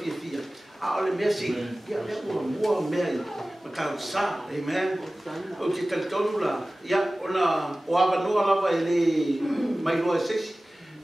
fia fia. A ole mea si, ia le ua mua mea i ma tau sa. Amen. O te talitonu la. Ia, ona o awa noa lava i le mai loa e sesi.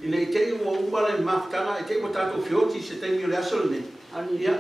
I le te ua le mafutanga, i te ua tātou fioti se tengi o le asol ne. Ia,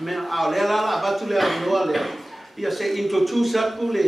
mea a le la la batu le awa noa le. Ia se introduce aku le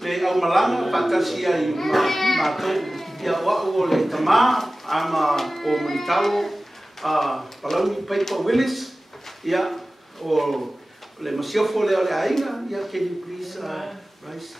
le au malanga fantasia i mātou. Ia wa o le tamā, ama o manitalo, a palauni Paipa Willis. Ia, o le masiofo le o le ainga. Ia, can you please uh, rise?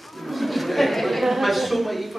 Mai soma i e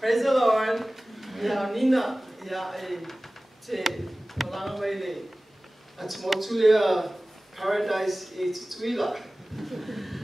Praise the Lord. Ia nina ia e te malanga mai le a te motu lea paradise e te tuila. Um,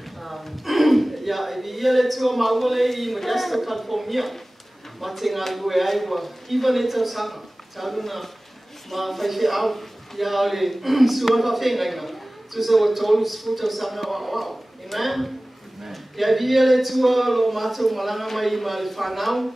ia e vi ia le tua maule i Modesto, California. Ma te ngā lue ai wa iwa le tau sanga. Te aluna ma whaiwhi au. Ia o le sua pa whengainga. Tusa wa tolu sifu tau sanga wa wao. Amen. Ia via le tua lo mātou malanga mai i ma le whanau,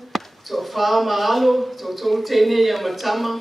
tō whā maalo, tō tō tēne ia matama,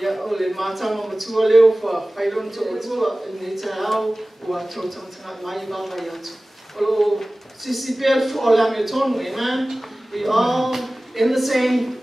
ia o le mātama matua leo wha whailon tō matua i ne te au ua tō tangtanga mai i wanga i atu. O lo sisi pēr fu o lange tonu, amen? We all in the same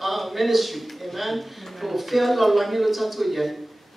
uh, ministry, amen? Ko whea la lange lo tato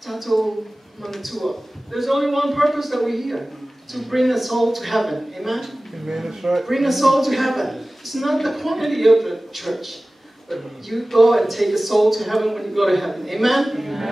tato manatua. There's only one purpose that we're here. to bring a soul to heaven. Amen? Amen, that's right. Bring a soul to heaven. It's not the quantity of the church, but you go and take a soul to heaven when you go to heaven. Amen?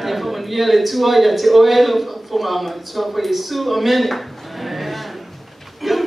E fa manuia le tua ia te oelo whongama. E tua pa Yesu. Amen.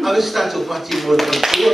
Ia, au se tātou pati mo le tātua.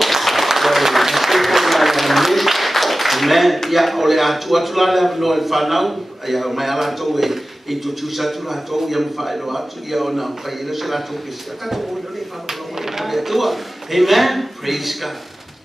Amen. Ia, o le atu atu la le no le whanau. Ia, o mai ala tau e introduce atu la tau ia mwhae lo atu. Ia, o na whai ina se la tau ke sia. Tātou o le whanau mo le atua. Amen. Praise God.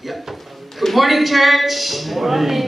Ia. Good morning, church. Good morning.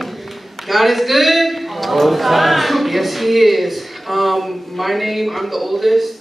God is good. All the time. Yes, He is. Um, my name, I'm the oldest.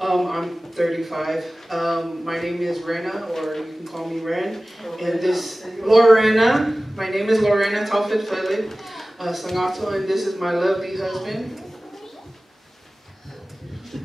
Um, I'm 35. Um, my name is Rena, or you can call me Ren. And this, Lorena. My name is Lorena Taufik Felid uh, Sangato, and this is my lovely husband.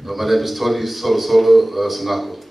Uh, my name is Tony Solo Solo uh, Sanako.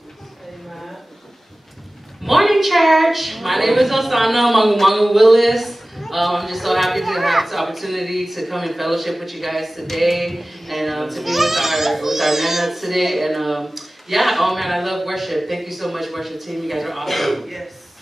Morning, church. My name is Osana Mangu Mangu Willis. Um, I'm just so happy to have this opportunity to come in fellowship with you guys today and um, to be with our with our Nana today. And um, yeah, oh man, I love worship. Thank you so much, worship team. You guys are awesome. Yes.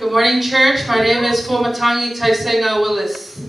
Good morning, church. My name is Fomatangi Taisenga Willis,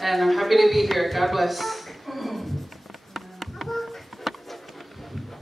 and I'm happy to be here. God bless.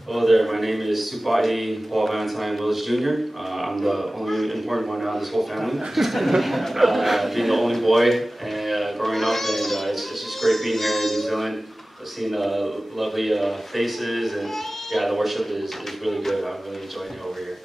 Hello there, my name is Supai Paul Valentine Willis Jr. Uh, I'm the only important one out of this whole family. uh, being the only boy and uh, growing up, and uh, it's, it's just great being here in New Zealand. I've seen lovely uh, faces, and yeah, the worship is, is really good. I'm really enjoying it over here.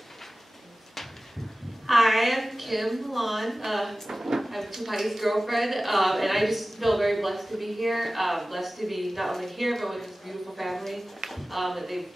Hi, I'm Kim Milan. Uh, I'm Tupai's girlfriend, um, and I just feel very blessed to be here. Uh, blessed to be not only here, but with this beautiful family. Um, that they've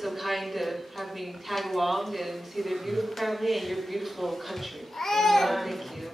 so kind to have me tag along and see their beautiful family and your beautiful country. Thank you.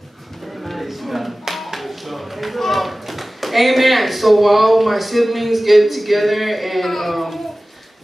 Amen. So while my siblings get together and um,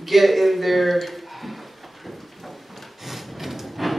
get in their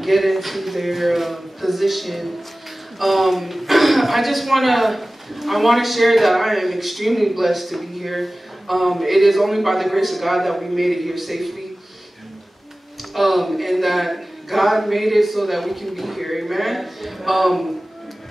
get into their uh, position, um, I just wanna I wanna share that I am extremely blessed to be here. Um, it is only by the grace of God that we made it here safely, um, and that God made it so that we can be here. Amen. Um,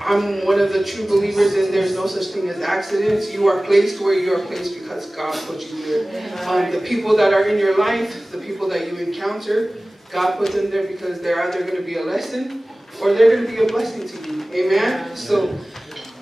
I'm one of the true believers in there's no such thing as accidents. You are placed where you are placed because God put you there. Um, the people that are in your life, the people that you encounter, God put them there because they're either going to be a lesson or they're going to be a blessing to you. Amen? So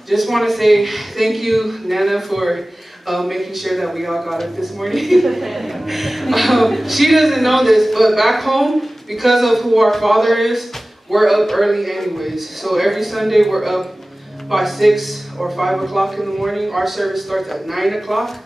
just want to say thank you, Nana, for uh, making sure that we all got it this morning. um, she doesn't know this, but back home, because of who our father is, we're up early anyways. So every Sunday we're up by six or five o'clock in the morning. Our service starts at nine o'clock.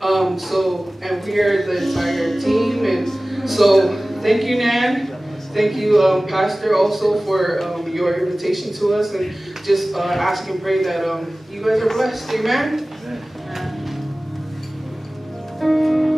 Um, so, and we're the entire team. And so thank you, Nan. Thank you, um, Pastor, also for um, your invitation to us and just uh, ask and pray that um, you guys are blessed. Amen. O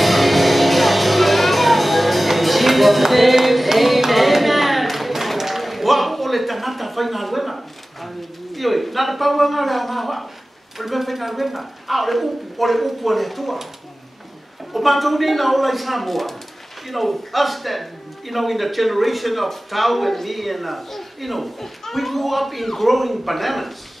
bananas.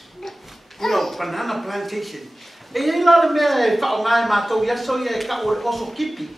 You know, banana plantation. E ei la le mea e whao ngai mātou ia so ia e ka o le oso kipi.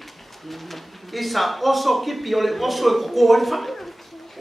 Isa oso kipi o le oso e koko.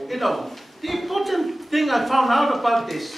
You know, the important thing I found out about this,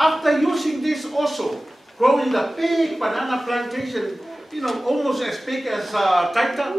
after using this also, growing the big banana plantation, you know, almost as big as uh, Taita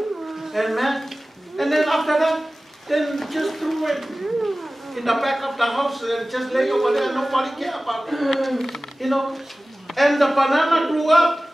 and man, and then after that, then just threw it in the back of the house and just lay over there, nobody care about it, you know. And the banana grew up.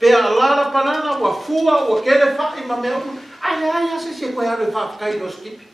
Pea a lot of banana wa fua wa kele wha'i ma mea umu. Ai, ai, ase se koe haro i whaakai no skipi.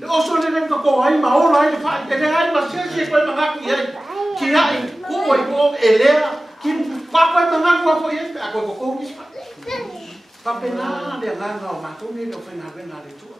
Le oso le renga ko ai ma ora ai wha'i. E le ai ma se se koe ma ngaki ai. Ki ai, ko ai ko lea. Ki whakoe ma ngaki wa koe e. A koe ko kou nisi wha'i. Whapena le nganga o mātou ni le o whainga renga le tua.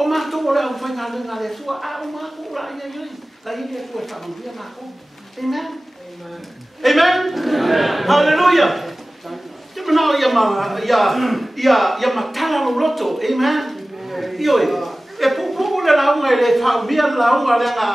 O mātou o le au whainga renga le tua. A o mātou o la ia iai. La ia ia koe whamangia mātou. Amen. Amen. Hallelujah. Te mana ia ma ia ia ia ma lo loto. Amen. Ioi. E pupu le la unga le fa bia la unga le na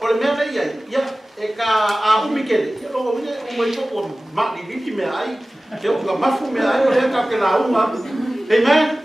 o le mea ia ia e ka a umi kele. Ia lo umi o mai popo ma di viki me ai. Te o ka mafu me ai o le ka ke la unga. Amen.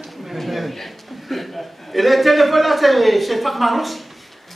E le telefona se se fa manos.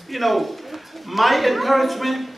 You know, my encouragement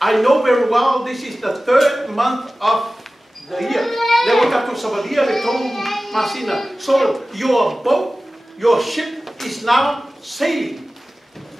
I know very well this is the third month of the year. They Le o tatu sabadia le tau masina. So your boat, your ship is now sailing.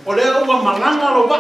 O le o malanga lo wa.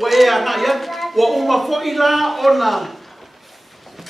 E ana ia. Wa uma fo ila o na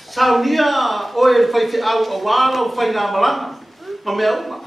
saunia o e fai te au o wala o fai ngā malanga. Ma mea uma.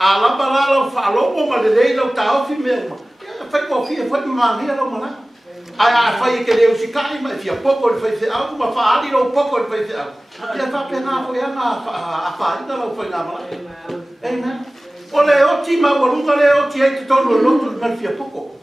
a lapa lá falou whaalou mo ma lelei está off mesmo. Foi uma. Whai kua fia, whai ma mahia lau mana. Ai a whai ke ele si kai mai fia poko le whai fia au, ma Ele lau poko le whai a au. Ia whapena ko ea ma a whaarita lau whai ngā mala. Amen. O le oti ma walunga le oti ei te tonu lotu pouco, fia poko.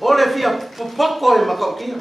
O le fia poko e makaukia.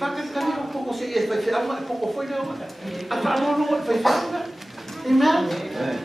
Whakakani o poko se e whai fia au, poko whai leo mana. A whaalono não foi whai Amen.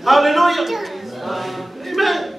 Hallelujah. Amen.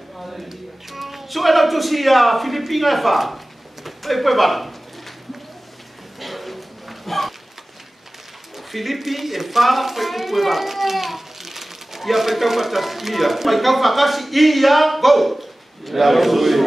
So era tu si a Filipina e fa. E poi va. Filippi e fa poi tu poi va. Ia per te fa ia. Ma che fa ia go. Ya lo so io.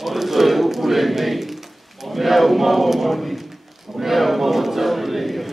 O lo so io pure in me. O me ha uma o morni. O me ha uma o tsa pure.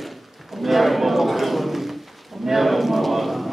O me uma o morni. O me uma o morni.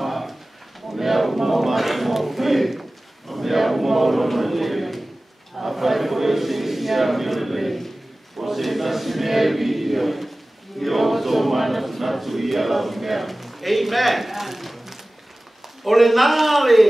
Le nā le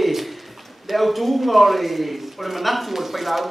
le au tūnga o le o le manatu o le whai lau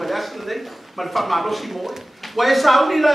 ma le ma mo e. Wa e la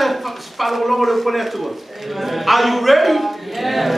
le atua. Are you ready?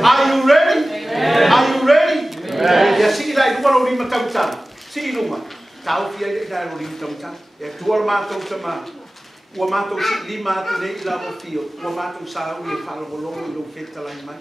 Are you ready? Are you ready? Ia si i lai luma lo lima tautana. Si i luma. Tau fia i lai lo lima tautana. E tua lo mātou tama. Ua mātou lima atu nei i la mo fio. Ua mātou e i lo feta lai mai.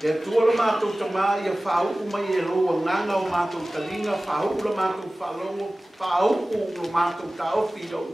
e tua lo mātou ta ia whāuku mai e lo a nganga o mātou ta linga, whāuku lo mātou whālongo, whāuku lo mātou ta ofi lo.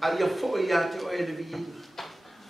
A ia fōi ia te oe rewi ina.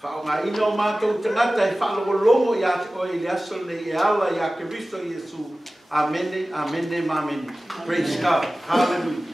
Whāo ngā ina o mātou ta e whālongo ia te oe le aso le e ala ia ke riso Iesu. Amene, amene, amene. Praise God. Hallelujah.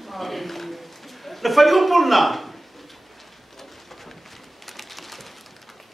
Le whai upo nā.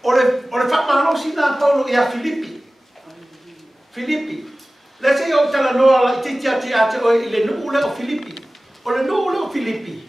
Ore, ore whakmano sina tono ea Filipi. Filipi. Filipi. Le se o tala noa la i tia tia te o i le nuu le o Filipi. O le nuu le o Filipi.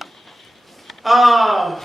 Ah,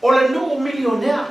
o le nuu milionea.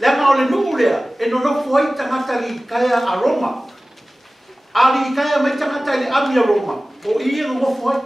Le anga o le nuu lea, e no no fuai tangata li kaya a Roma. A li kaya mai tangata li ami a Roma. O i e no fuai.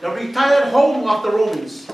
The retired home of the Romans.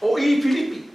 O i Filipi.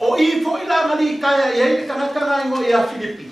O i foi la mali kaya e i tangata ngai ngo e a Filipi.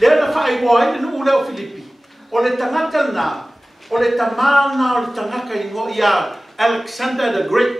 Le na fai wai le nuu leo Filipi. O le tangata na o le tamana o le tangaka i ngo ia Alexander the Great.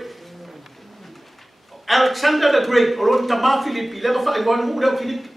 Alexander the Great, o lo tama Filipi, le fa i ngoni mu le Filipi.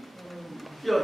Yo.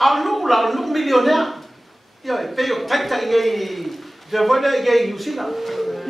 A no la no millionaire. Yo, pe yo taita i ngai Te voida i New Zealand.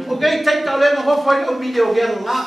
O ngai taita le mo fa o milio ge nga.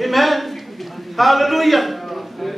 Amen. Hallelujah.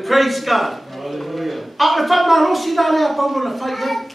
Praise God. A le fa ma rosi la le a Paulo na fai ai.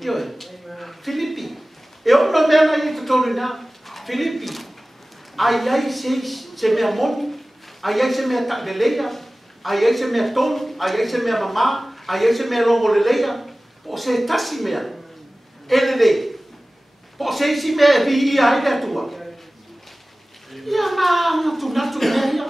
Yo. Filipi. E o no mea i te tonu na. Filipi. Ai se se mea moni. Ai ai se mea tak de leia. Ai ai se mea tonu. Ai ai se mea mama. Ai ai se mea longo le leia. O se tasi mea. Ele le. Po se si mea vi i ai le tua. Ia ma ngatu natu mea ia.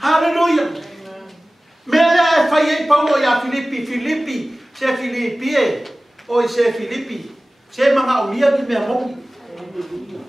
Hallelujah. Me ala e fai e pau o ia Filipi, Filipi, se Filipi e, o i se Filipi, se mga umia ni mea hongi.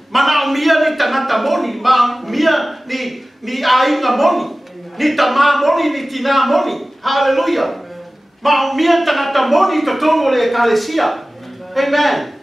Mga umia ni tanata moni, ma umia ni, ni ainga moni, ni tamā moni, ni tina moni, hallelujah. Ma umia tanata moni to tongo le kalesia, amen.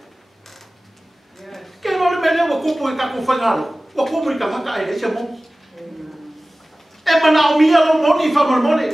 Ke rolo mele wakupu i kaku whangalo, wakupu i kamata e hese moni. E mana umia lo moni whamar moni.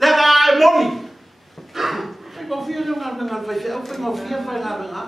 Lega ai moni. Ai mo fia no ngar ngar vai fia, ai mo fia vai ngar ngar.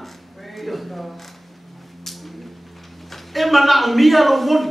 E mana umia lo moni.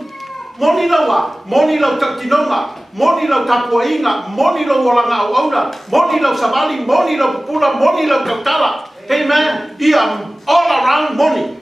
Moni lo wa, moni lo takinonga, moni lo tapuainga, moni lo walanga aura, moni lo sabali, moni lo pupula, moni lo kautala. Amen. Ia all around money.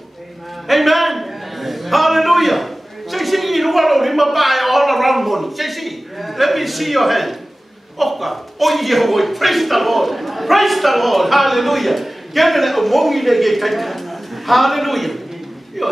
Amen. Hallelujah. Say see you lima buy all around money. Say see. Let me see your hand. Oh God. Oh yeah, boy. Praise the Lord. Praise the Lord. Hallelujah. Get it a mongi le ge Hallelujah. Yo.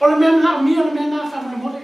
Ole mea na mia le mea na fa mo mole.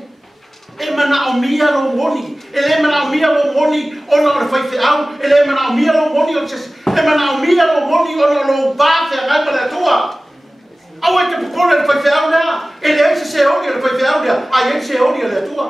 E mana o mia lo moni. E le mana o mia lo moni o no fai fe au. E le mana o mia lo moni o se. E mana o mia lo moni o no lo ba fe ga pa tua. auete popole le faifeauna ele ai seseonia le faifeaunia ai ai seonia le atua.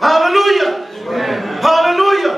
Haleluia haleluia haleluya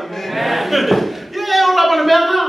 haleluya o lava le meaga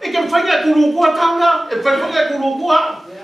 e ke faiga e kulukua tauga e faifaiga e kulukua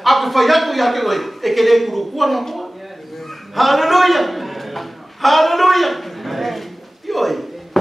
a ke fai atu iā ke loi e ke lē kulukua lakoa haleluia haleluia ioi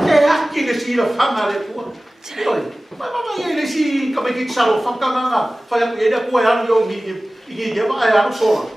e aki le silafama le tua Mà oy. Mamamaya ili si kamay kit salo fam ka nga. Faya ko yeda ko yan yo ngi ngi dia ba ayano so.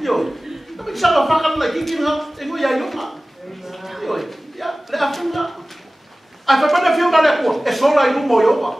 Yo. Kamay salo fam ka lagi kin ha. Engo ya yo ma. Yo. Ya, le afu na. Ai fa pada fiu kale ko. E so la ilu mo yo ma.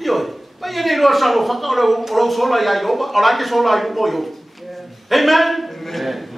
Yo. Ba yele lo salo fam ka lo lo so la ya yo ma. Ola ke so la ilu mo yo. Amen.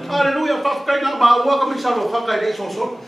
Haleluya, fakai na maua kami salo fakai de soso.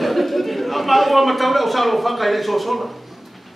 Na maua matau le salo fakai de soso.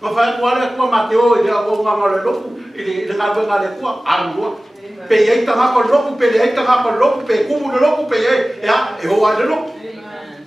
Ma fa ko ale ko mateo ile ko nga ngale lo. Ile ile nga ba ngale ko aru. Pe ye ta ma ko lo pe ye ta ma ko lo pe ku mu lo pe ye ya e ho ale lo.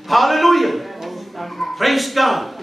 Hallelujah. Praise God.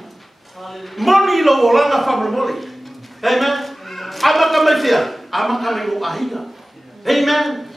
Money lo wolanga moli. Amen. Ama kama fia, ama kama lo ahiga. Amen.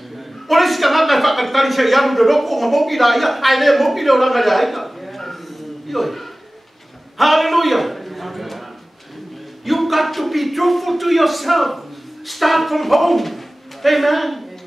Ora si kana ka whakatari sa iaru de roko nga moki la ia, ai le moki aika. Ioi. Hallelujah. You got to be truthful to yourself. Start from home. Amen.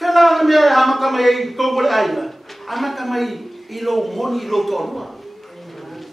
Whela na mea amaka mai tongo le aina. Amaka mai ilo moni ilo tonua.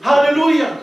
Hallelujah.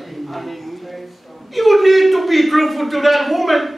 You need to be truthful to that woman.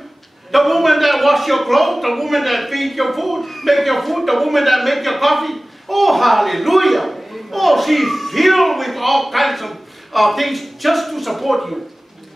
The woman that wash your clothes, the woman that feed your food, make your food, the woman that make your coffee. Oh, hallelujah. Oh, she's filled with all kinds of uh, things just to support you.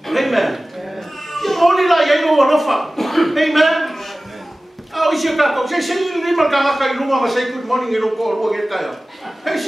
Amen. Only la yayo wanofa. Amen. Oh, isi ka ko. Say say ni man ka ka ilunga ma say good morning ilong ko ruwa get tayo. Hey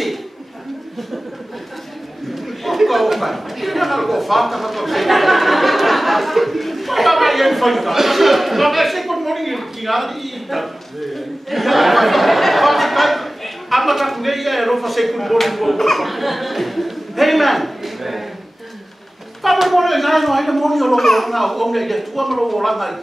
opkopen. Dan gaan we wel vaker gaan opzetten. Dan ben je van dat. Ben ik morning, morgen in het jaar die dat. Dat ik moet worden voor. Hey man. Papa morgen na no hele morgen lopen nou om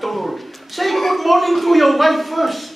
over. Say good morning to your wife first.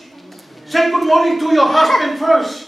Say good morning to your husband first.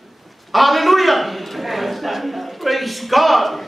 Hallelujah! Praise God!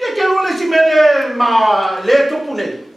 Ia ke role si mele ma le tupu nei.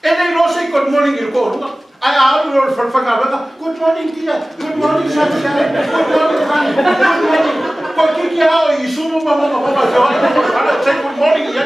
E nei lo sei good morning il ko runga. Ai a ru ro for for ga Good morning tia. Good morning sunshine. Good morning honey. Good morning. Ko ki ki a i sumu ma ma ma ma so. Ala say good morning ya.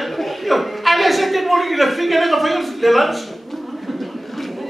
Ale say good morning le finger le fa le lunch.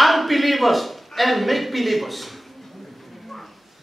unbelievers and make believers.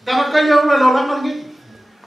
Tanga kai ola le ola ngi.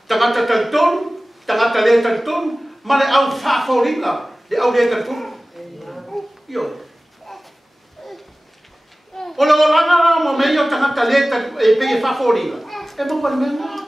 Tanga ta ta ton, tanga ta le ta ton, au fa fo le au le ta. Yo, O le olanga la mo me yo tanga taleta e pe e fafori. E mo kwa mena.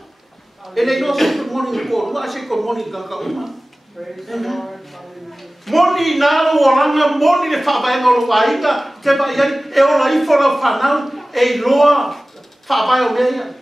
E le no se moni ko, wa se moni ka ka uma. Moni i nāro o moni le whāwaenga o lua inga, te mai ai, e ola la ifo whanau, e i loa whāwaenga o mea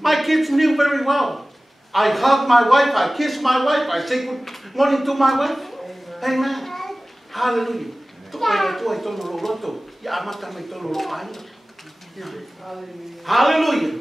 My kids knew very well. I hug my wife, I kiss my wife, I say good morning to my wife. Amen. Hallelujah. Tō kai rei tua i tono lo roto, i amata mai tono lo ai. Hallelujah.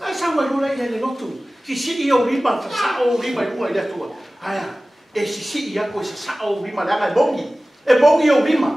Ai sa wai rurei hele lotu, ki si i o rima, sa o rima i rua i rea tua. Aia. E si si i ako sa sa o riba le bongi. E bongi o riba.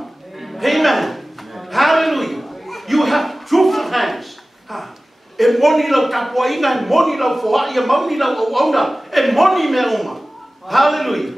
Amen. Hallelujah. You have truthful hands. Ha. E moni lau tapua inga, e moni lau foa, e moni au auna, e moni me uma. Hallelujah.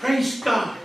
Praise God.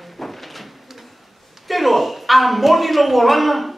Te loa, a moni lo oranga,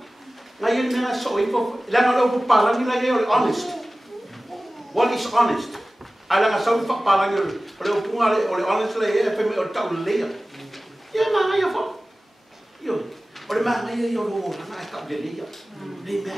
na ye mena so i ko, langa lo ko palangi la honest. What is honest? ala ừ. ờ, ừ. nga sau fa pa nga o le punga le o le honestly e pe me o tau le ya ya ma nga ya fo yo o le ma nga ya yo lo na nga tau le ya le me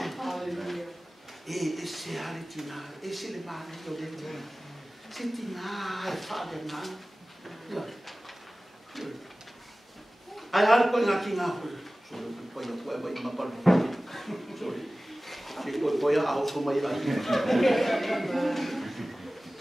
e e se ale ti na e se le ma nga yo le se ti na e fa de na yo ai har ko nga ki nga? Ho so le ko ya ko e ba ma pa lo sorry Ko ko ya a ho ko mai ba.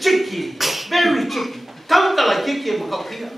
tricky, very tricky. Tanta la que eu mo kia.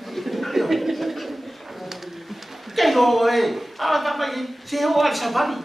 Ke no e, ala ka pa se o al sabani.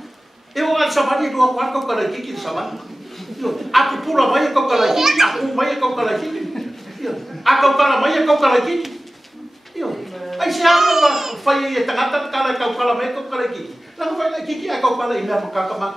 E o al sabani do kwa ko kala ki ki sabani. Aku pula mai ko kala ki, aku mai ko kala ki. Aku kala mai ko kala ki. Ai se ala la fai e tangata kala ka kala mai ko kala ki. La ko fai ki ki ka kala ina ka ka ma.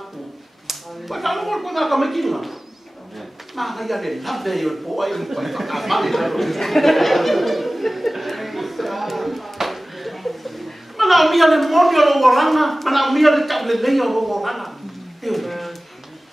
Pa kala ko na ka ma ki na. mà cái gia đình lắm đây rồi bố ấy cũng phải tạm mắt đi ra rồi. Mà nào mía lên món vô rồi bỏ lăng mà. Mà nào mía lên chậm lên lấy vô bỏ lăng à. Tiêu.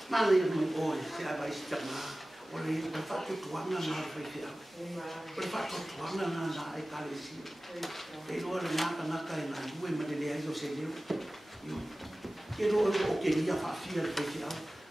Mà lấy mình ôi, sẽ phải chậm à. Ôi, phải phát cho tuán là nào phải thế. phải phát cho tuán là nào là ai cả lấy. Thế đó là nhà cả nhà cái này vui mà để lấy rồi sẽ đeo. Cái đó là ok, nhà phải phiền phải thế.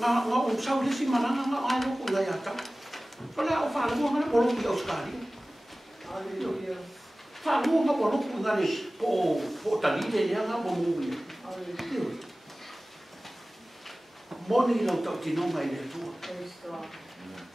nga nga o sau le si mananga nga ai no kula ya ta ko o fa le mo nga o lu bi o skari haleluya fa mo nga o lu ku ni po po ta ni le nga mo mu ni mo ni no ta ki no mai le tu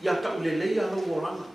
ya ta le le ya no mo ranga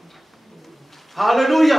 haleluya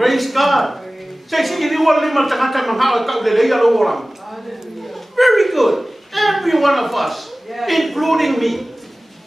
praise god Sei si ni wala ni mata kata ma hala ka le le ya lo ora. Very good. Every one of us including me.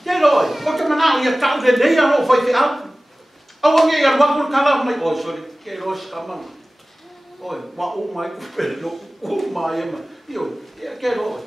Te roi, o te mana ia tau de nei anō fai te au. Au angi ia wakul kala mai, oi sorry, ke roi shika mana. Oi, wa o mai ku pere no, o mai ema. Io, ke roi.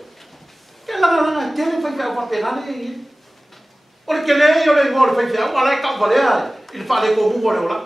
Ke langa langa, te le fai te au pate hane e ia. O le ke le eo le ngore fai te au, ala e tau pale a, i le pale ko hungo le ola.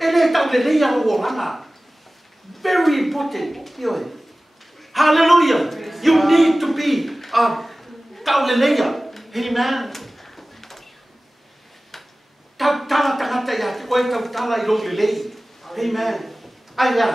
E le tau de nei anō o langa. Very important, io e. Hallelujah. You need to be uh, kauleleia. Amen. Tau tala tangata ia te oe tau tala i. Amen. Ai ia,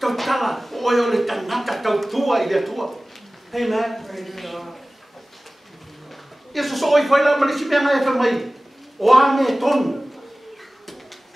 tau tala o oe o le tangata tau tua i le tua. Amen. So oi whai la manisi mea ngai e mai. O a me tonu.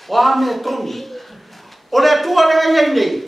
O a me tonu. O le tua le ai ai nei.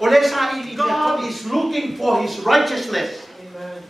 O le sa i i le is looking for his righteousness. Amen.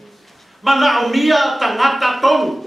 Mana o mia tangata tonu.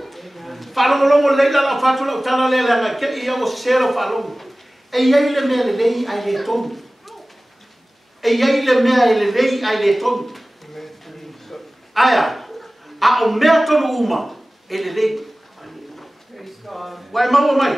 Whalongolongo leila la whatu la utala le langa ke ia o sero whalongo. E iei le mea le lei ai le tonu. E iei le mea le lei ai le tonu. Aia, a o mea tonu uma e le lei. Wai maua mai.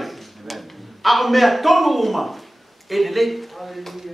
A o mea tonu uma e le lei.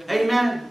Amen.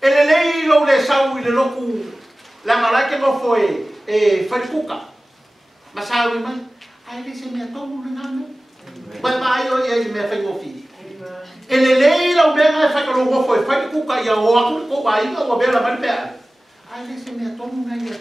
Ele lei lo le sau i le loku la marake no foi e farikuka. Masau mai. Ai le se me tomu na ngano. Mai pues mai o ia me fai ngofi. Ele lei lo me ngai fai lo ngo foi farikuka ia o aku ko bai o be la mante. Ai le se me tomu na ia.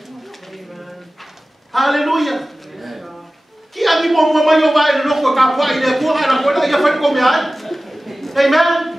Hallelujah. Ki ani mo mo mai o vai le loku ka kwa ile kwa na kwa ia fai. Amen.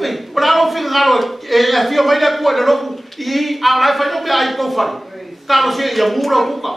Sim, bravo fingaro, ele é fio vai da cua de eh, novo e a lá faz o que faro. Calo se ia mura o cuca.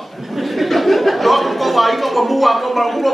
Logo com vai com mua, com mura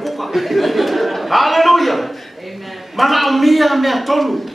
cuca. Amen. Mana umia me tonu.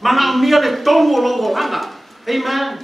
Mana umia de tonu longo langa. Amen.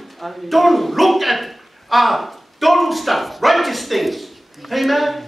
Tonu, look at ah, uh, tonu stuff, righteous things. Amen.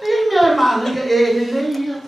Amen, man. Eh, eh,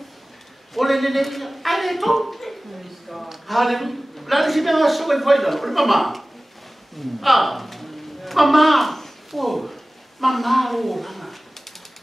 leia. O le le leia. Ai le tonu. Praise God. Hallelujah. La si mea so e vai da. Mama. Ah. Mama. Oh. Mama o langa.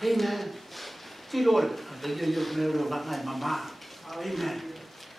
Amen. Ti lor. Le le yo le lo langa e mama. Amen.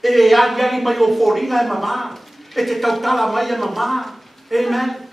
E a iari mai o foringa mama. E te tautala mai e mama. Amen. Eh,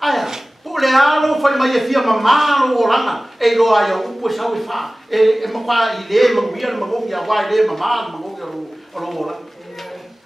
Aia. Po le alo fai mai e fia mama o langa. E lo ai o upo e fa. E e makwa i le manguia le mangongi a wai le mama mangongi o lo o lo langa.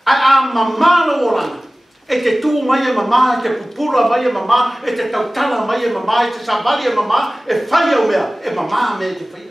Ai a mama lo langa. E te tu mai e mama, e te pupura mai e mama, e te tautala mai e mama, e te sabali e mama, e fai o mea, e mama me te fai.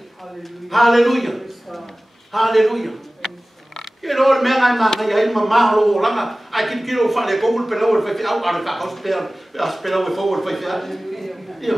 Hallelujah. Hallelujah. Ke me ngai ma ngai ai ma ma lo langa. Ai kin kilo fa le kongul pela ol fai au ar ka kaus pela as pela ol fau ol fai fai. Ia.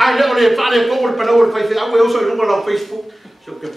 Ai le ole fa le kongul pela ol fai fai au eu so la Facebook. So pe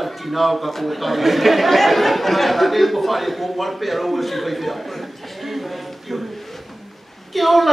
al ka ko ta. Ai le ko fa le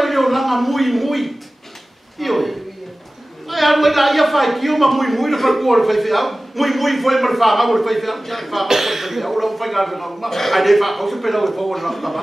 le o langa mui mui ia fai ki uma mui mui no fa ko fa fa mui mui foi mar fa ma fa fa já fa fa fa o não fa ga não mas a de fa o se pela o fo no ta ma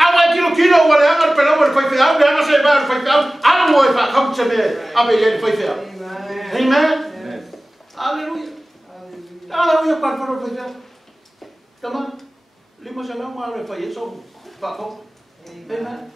Awa kilo kilo wa le anga pela wa fa fa le anga se ba fa fa ala mo fa kham che me a be ye fa fa aleluia. Hallelujah Hallelujah par par fa fa Tama não se la ma le fa yeso fa ko Amen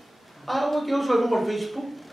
Awa só so mo Facebook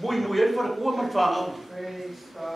muy muy él fue muy muy fado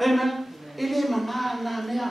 amen. Él es mamá na mea.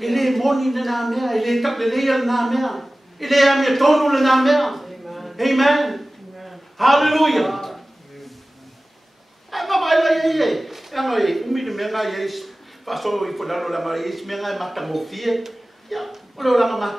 Él es moni de na él es él es mi amen. Hallelujah. Ay mamá ella ella ella ella no es un mini pasó y fue dando la mala es mega mata mofie ya uno la mamá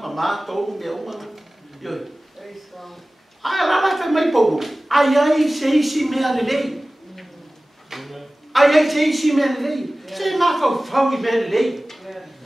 mamá todo un día yo Ai rara fe mai pogo. Ai ai se isi me ale lei. Ai ai se isi me ale lei. Se ma fa fau i me ale lei.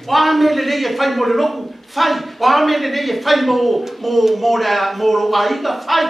O a me ale lei e fai mo le loku. Fai. O a me ale lei e fai mo mo mo le mo lo aiga. Fai.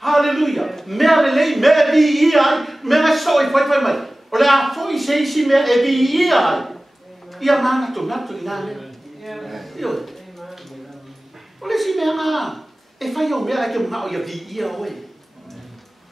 Hallelujah. Me ale lei me bi i ai. Me so i fai fai mai. O la a fo i se isi me e bi i ai. Ia mana to natu i nale. Ia mana to natu i. E fai o mea ke mga o ia vi ia oe.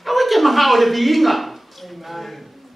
Awe ke mga o le vi inga.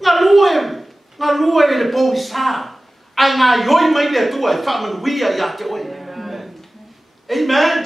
Ngā lua e, ngā lua e le pōi sā. Ai ngā ioi mai le tua e whamanuia ia te oe. Amen.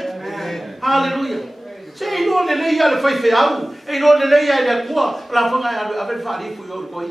Hallelujah. Se e no le leia le fai fe au. E no le leia le kua. La whanga e awe awe whaari fu i ori koi.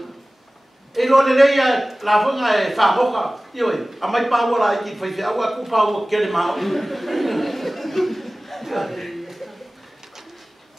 E no le leia la whanga e whamoka. Ioi, a mai pāwara i ki fai fe au. A ku pāwara kere mao.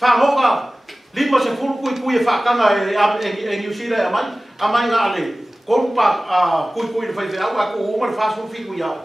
fa hoga limo se fulu kui kui fa kanga e e e e ni usira e mai a mai ale kon pa a kui kui fa fa agua ko o mar fa so fi kui ya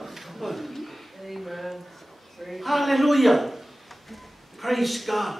praise god.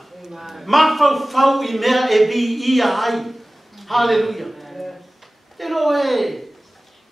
Ma fa fa i me e bi i a ai Hallelujah. te lo e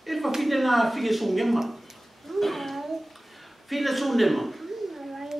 e fa fi na fi ke so ngema. Fi na so ngema.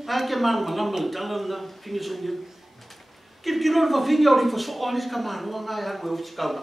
Ai ke mana mana mana tanga na fingi ki ki ro va fini ori fo so onis ka manu na ya go u tsika ba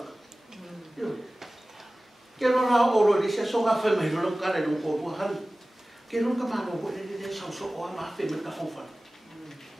ki oro ri se so ga fe me lo ka re lu ko bu han ki ro ka manu go ri de so so o ma fe me ka fo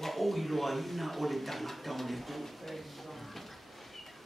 wa o i lo ai o le ta ta o le ko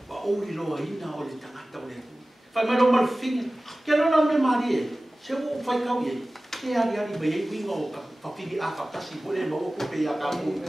wa o i lo ai na o le ta na ta o le ko fa ma ro ma fini ki ro na me mari e. Se bu fa ka u ye ki ari ari be ye wi ngo ka fa fi di a fa ta si bo le mo ko pe ya ka mu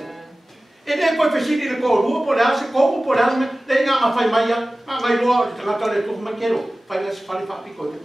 e nei koe fesiri le koe lua pole ase koko pole ase me le inga a fai mai a a ngai loa le tangata le tuk makero. Fai nasi fale fa apiko e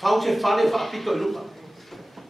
tepa se fale fa apiko e lupa.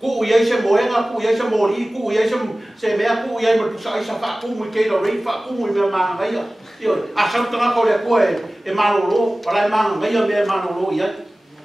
Ku uiai se moenga, ku uiai se mori, ku uiai se se mea, ku uiai ma tusa isa fa kumui kei la rei fa kumui mea maa ngai a tio a sam tangata le koe e maa lo wala e maa ngai a mea maa lo i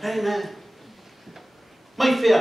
hei mea mai fea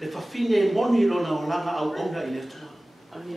le fafine e moni lona o langa au onga i le tua.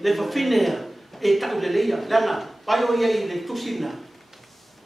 Le fafine e e ta le leia langa pai o ia i le tusina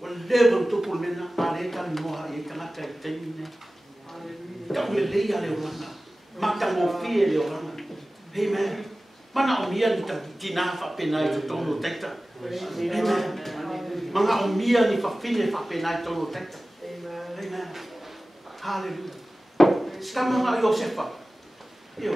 o le bon tu pul mena ma le ka no ha i ka na ka te ni ta le leia le o langa mata mo fie le oranga. Amen. Mana o mia ni ta tina fa pena i tono tekta. Amen. Mana o mia ni fa fine fa pena i tono tekta. Amen. Hallelujah. Stama nga Josefa. Io,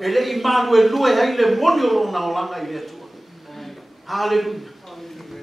i le malu e lue ai le monio lo na langa i le tua hallelujah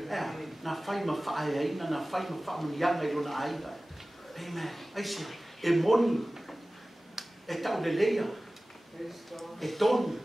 aya na fai ma fa ai na na fai ma fa mu yanga i lo na ai Amen. Ai sia, e moni, e tau le leia, e tonu,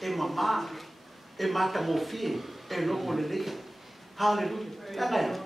e mamā, e mata mo fie, e noko le leia. Hallelujah. Anga ia.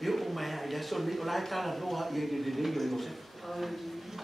E o mai ai, le so ni o lai tala loa i e le leia i Joseph.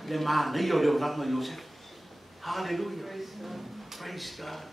Le mā nei o le o lama i Joseph. Hallelujah. Praise God.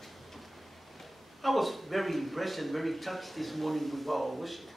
I was very impressed and very touched this morning with our worship.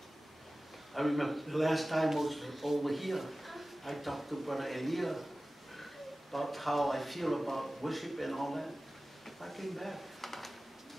I remember the last time I was over here, I talked to Brother Elia about how I feel about worship and all that. I came back.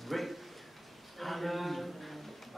Great. Hallelujah.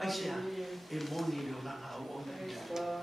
I said, Emoni au ona.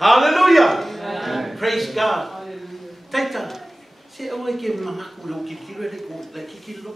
Hallelujah. Emoni no langa au ona. Hallelujah. Praise God. Taita. Se oe ke mamaku lo kikiro le ko le kikiro.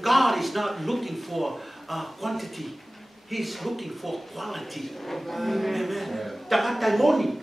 God is not looking for uh, quantity. He's looking for quality. Amen. Tangata moni.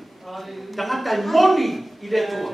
Tangata moni i le tua.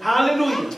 Hallelujah.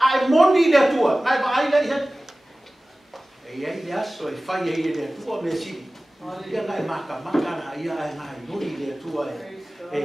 Ai moni i le tua. Ai ba ai le he. E ai le aso e whai e le atua me si. Ia ngai maka maka ia e ngai nui le atua e e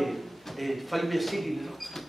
e whai me si le lotu.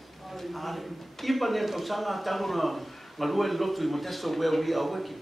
Ipa ne tau sanga tano na malua le lotu i Modesto where we are working.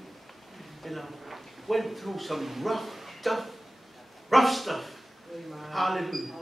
And I went through some rough stuff, rough stuff. Hallelujah.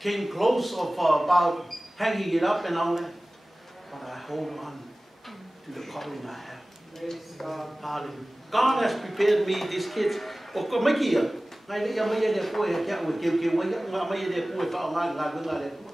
Came close of uh, about hanging it up and all that. But I hold on to the calling I have. Hallelujah. God has prepared me, these kids. O ko mai kia. Ngai le ia mai e le koe e kia ue keu keu mai ngā mai e le o.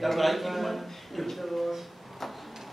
Ia rai ki mai.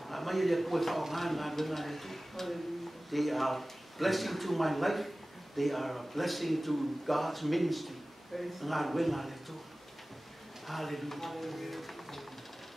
Ngā mai e le o koe. They are blessing to my life. They are a blessing to God's ministry. Ngā ngā le koe. Hallelujah.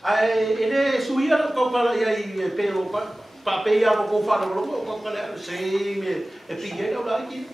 Ai, ele suia la kau kala ia i e o pa pa pe ia ko fa ro ko ko kala se me e pi ia la ki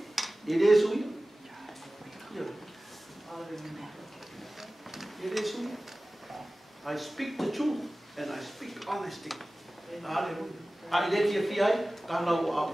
ele suia. Ele suia. I speak the truth and I speak honesty. Hallelujah. Ai le ah, ki fi ai ka la o au.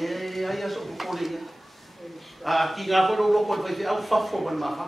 Ye ai aso ko le ia. A ki nga ko ro ko fa au fa fo ban ma fa.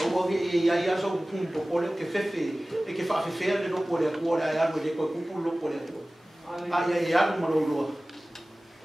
au ave e eh, ia ia so pun po pole ke fefe e ke fa fefe eh, le no pole ko ora ia no le ko ku ah, lo pole ko a ia ia no mo lo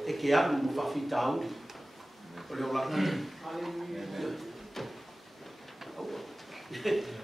e ke anu mo fa fita o o le ola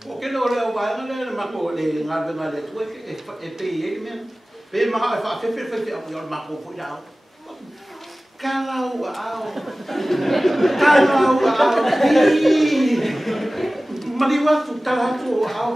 o ke no le o ba le ma le nga be ma le tu e e pe e me pe ma ha fa fe fe fe ti o ma ko fo ya kala o a o kala o a o ma o a o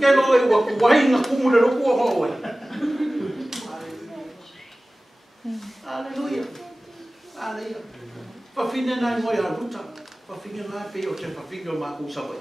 ke no e wa ku wa ina ku mo le ro ko ho Hum. Aleluia. Aleluia. Pafine nai moi aruta. Pafine nai pe o para pafine o mākou sabai.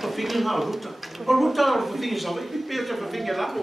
para nai aruta. Aruta aru pafine para Pe o te pafine lako.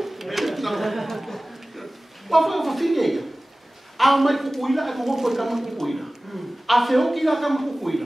para o pafine ia. A mai kukuila, a kuhopo i kama kukuila. Hmm. A feoki la kama kukuila.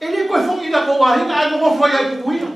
Ele koe fongi la kou ahina, a kuhopo i ai kukuila.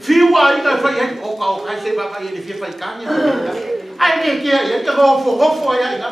Fiu ahina, fai hei, o ka o kai se bapa i ele fie fai kanya. Fiu ai ke ke ai ka go fo go fo ai ga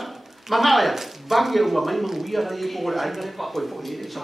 ma ga ya bang ye wa mai ma wi ya ye ko ai ga pa ko po ye sa.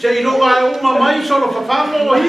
Che no ga uma mai so lo fa fa hi.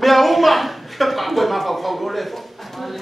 Me a uma. Pa ko ma fa fa go le fo.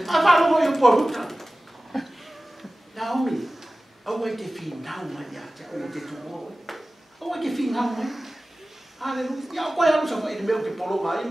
A fa lo go yo po ruta. Naomi a wa ke fi na uma ya ke o te tu mo a wa ke fi na uma Aleluia. E a qual é a nossa mãe? Ele meio que polou mais.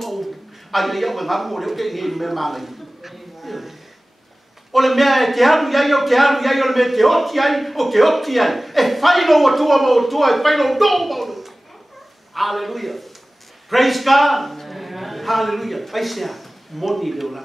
anh yêu mình hâm mộ điều cái hình mềm màng này? Ole me te hanu ia ia te hanu ia ole me te oti ai o ke oti ai e whailo o tua mo tua e whailo do mo do hallelujah. Praise God. Hallelujah. Paisea moni leo la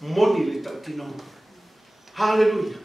moni le tau tino hallelujah.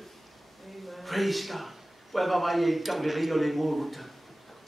Praise God. Wai ba mai e tau le reo le ngō ruta.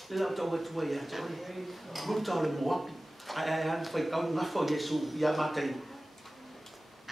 Le lau tau atua ia tau e. Ruta o le mōapi. ai ai foi tão na folha su ia matei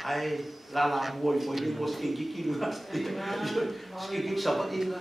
ai lá lá boi foi depois mos que que que lá que que só pode lá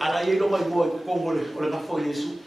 ala ele vai como ele olha na folha su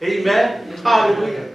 amen aleluia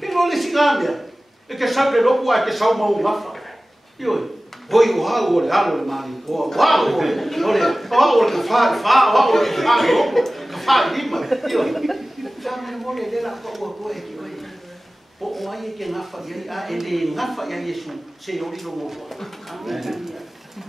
que não lhe sigambia e que sabe logo a que só uma ufa eu Oi, o hau ole, hau o mani, o hau ole, ole, o ole ka whae, o hau ole ka whae, ka whae lima, Me mo le la ko o ko e ki oi. Po o ai ke nga fa a e le nga fa Yesu se o ri lo mo fa.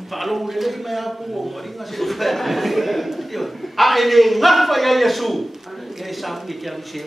Fa lo le le me a o mo ri nga se. A e le nga fa Yesu. Ke sa ni ke se.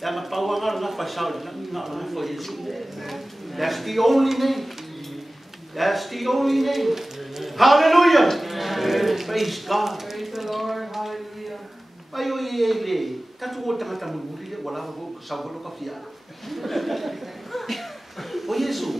Ya ma nga nga fa sa nga nga Yesu. That's the only name. That's the only name. Hallelujah. Praise God. Praise the Lord. Tatu o tangata muri le, wala ko sa ka fia. O Yesu.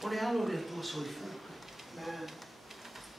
O le alo le tua soifu.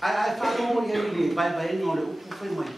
Ai ai fa no i le, bai bai no le upu fai mai.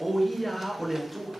O ia o le tua.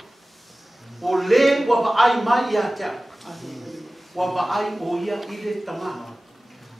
O le wa ba ai mai ia te. Wa ba ai o ia i le tama.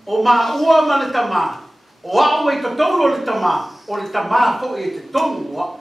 O ma ua ma le tama. O au e to tolo le tama. O le tama fo e te tonu wa.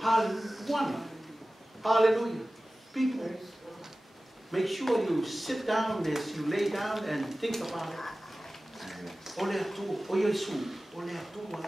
Hallelujah. Hallelujah. People. make sure you sit down as you lay down and think about it. O le atua, o Yesu, o le atua.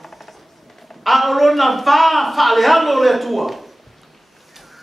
A o lona wha, wha le ano o le atua.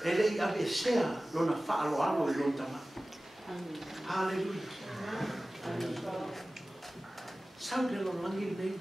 E le i ave sea, lona wha alo ano i lona tama. Hallelujah. Sau le lo langi nei,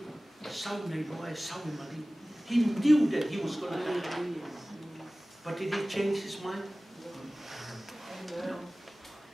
sau nei loa e sau mali. He knew that he was going to die. But did he change his mind?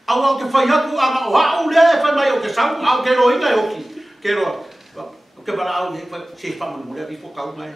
Au au ke whai aku aga o hau le e whai mai o ke sau, au ke roa inga e oki. Ke roa, o ke wala au he whai se whamu mo le rifo kau mai.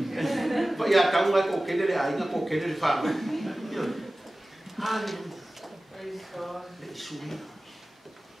Whai a kau mai ko kene le ainga ko kene le whamu. Hallelujah. Le isuria.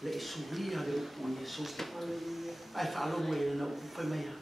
Le isuria le upu o Yesu. Ai whaalo mo e na upu whai mai a.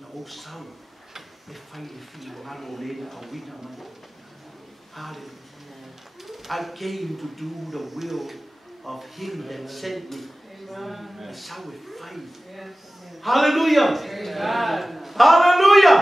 Na o sau. E whai le fi o le na au wina mai. Hallelujah. I came to do the will of him that sent me. That's how we fight. Hallelujah. Hallelujah.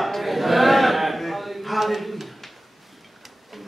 Hallelujah.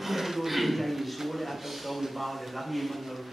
Hallelujah. Yesu ole ata kau le bao le langi mangaru.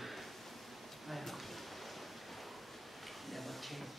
Ai no. Never change.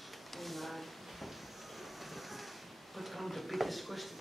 But come the biggest question.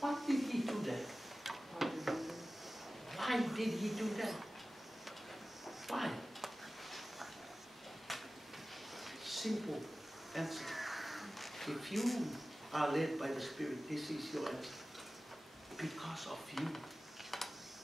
What did he do that? Why did he do that? Why? Simple answer. If you are led by the Spirit, this is your answer. Because of you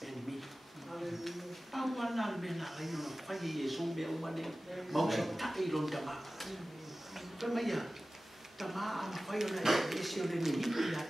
and me. Pawana me na no fai Yesu me o. Mau sa tai lon tama. Pa. Tama am fai ona le ni ni ya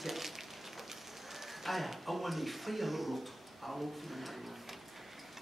te. Aya, awa ni fai a lo Au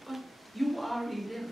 But you are in there.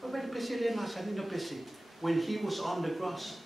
But when pese le masani no pese. When he was on the cross,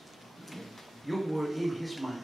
you were in his mind.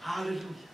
Hallelujah.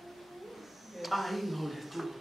I know that too.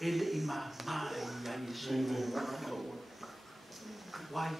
Ele ima mai ya Yesu. Why?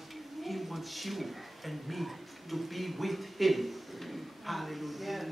He wants you and me to be with him. Hallelujah.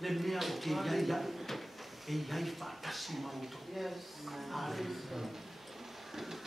Le mea o ke ia ia. E iai whaatasi mauto. Hallelujah.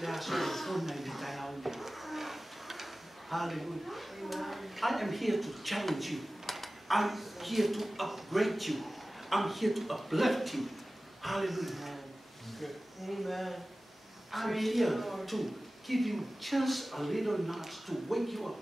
Le aso o fona i le tai au le. Hallelujah. I am here to challenge you. I'm here to upgrade you. I'm here to uplift you. Hallelujah. Amen. I'm here to give you just a little nudge to wake you up.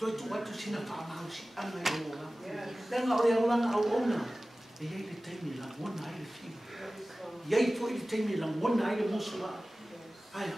Toi tu watu sina whamausi ana i o langa. Lenga o leo langa au ona. te iai le taimi la ngona ai le fio. Iai po i le taimi la ngona ai le moso. Aia.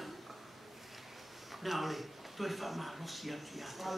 Nā ole, tu e wha maa rosi a ki ata.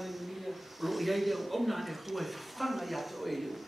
Lo iai leo, au nā e tu e whanga i ata o e leo.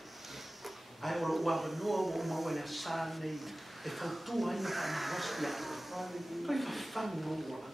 Ai ole, ua wa noa o mau e la sā nei, e fautua i na wha maa rosi a ata. Tu e wha whanga o ngola.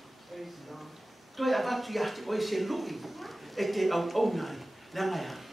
Tu e avatu i ata o e se lui, e te au au nai, nā ngai ata.